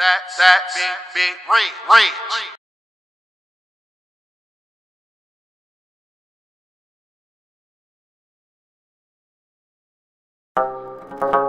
That that big, big range. range.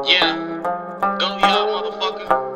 Yeah, go y'all, motherfucker.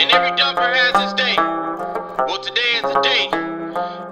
And every dumper has his day. Well, today is the day.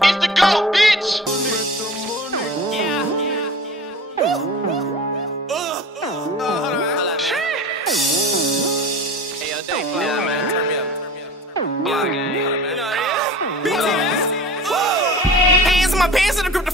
It's the go, bitch! Yeah, yeah, yeah. Shit! Hey, yo, Dave, man.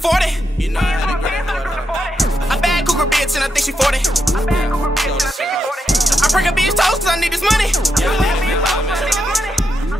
40. You know how to get 40. I bad cougar bitch and I think she 40. I bad cougar bitch and I think she 40. I break a bitch toast cause I need this money. Yeah,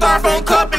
I cup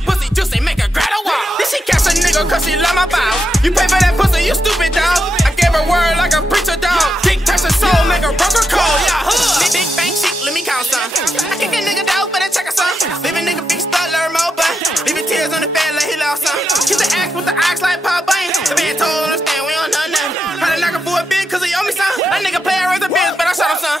nigga cause she love my bow. You pay for that pussy, you stupid dog. I gave her word like a preacher dog. Dick touch her soul, make her broker cold. Yeah, huh. Big, big bang shit, let me count some. I kick a nigga dog, I check her some. Leave a nigga big start, learn more, but leaving tears on the bed like he lost some. Kill the axe with the axe like Paul Bain. The man told him, stand, we don't know nothing. Had to knock a boy big bit cause he owe me some. That nigga play around the bills, but I shot him some.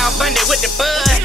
Al Bundy with the bud.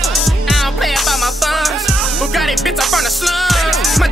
I don't play about my funds. Bugatti bitch, I'm from the slums. My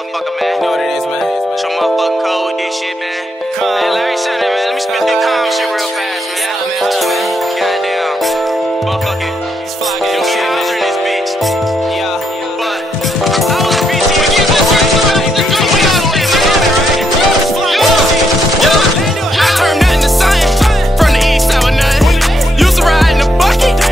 motherfucker, man. You know what it is, man. Show motherfucking cold with this shit, man. Come.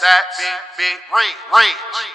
that big, big ring, ring.